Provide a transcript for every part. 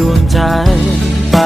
ดวงใจ ไป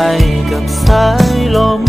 กับสายลม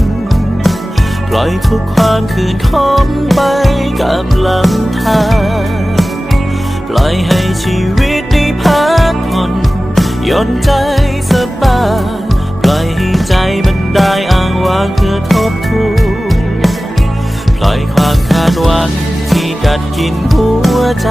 ปล่อยทุกความคืนคมไปกับลำธารปล่อยให้ชีวิตได้พักผ่อนย่อนใจสบายปล่อยให้ใจมันได้อ้างว้างเพื่อทบทวนปล่อยความคาดหวังที่กัดกินหัวใจ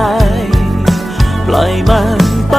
ปล่อยมันไป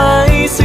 สิ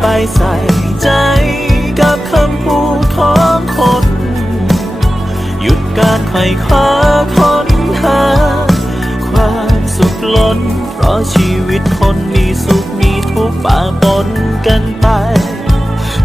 ไปใส่ใจกับคำพูดของคน หยุดการไขว่คว้าค้นหา ความสุขล้น เพราะชีวิตคนมีสุขมีทุกข์ปะปนกันไป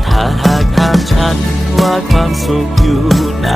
ถ้าหากถามฉันว่าความสุขอยู่ไหน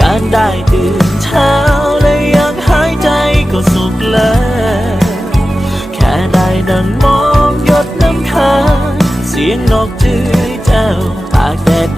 การได้ตื่น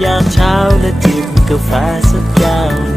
ยามเช้าและจิบกาแฟสักแก้ว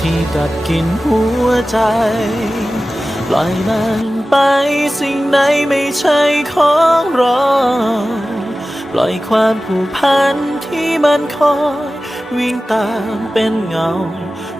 ที่กัดกินหัวใจ ปล่อยมันไปสิ่งไหนไม่ใช่ของเราปล่อยความผูกพันที่มันคอย วิ่งตามเป็นเงา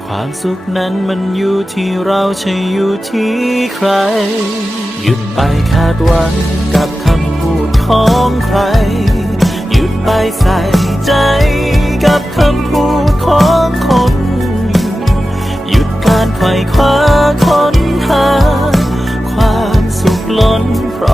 ความสุขนั้นมันอยู่ที่เราใช่อยู่ที่ใคร หยุดไปคาดหวังกับคำพูดของใคร หยุดไปใส่ใจกับคำพูด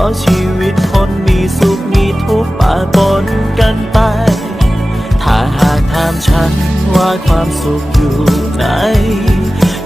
ะชีวิตคนมีสุขมีทุกข์ปะปนกันไป ถ้าหากถามฉันว่าความสุขอยู่ไหน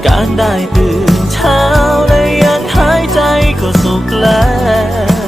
การได้ตื่นเช้าและยังหายใจก็สุขแล้ว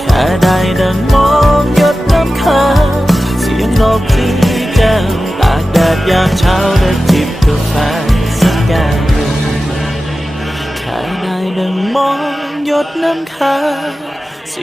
แค่ได้ดังมองหยดน้ำค้างเสียงนกที่แก้วตากแดดยามเช้าและจิบกาแฟ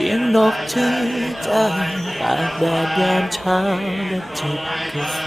สียงนกชื่อใจตากแดดยามเช้าและจิบกาแฟ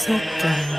สักกัน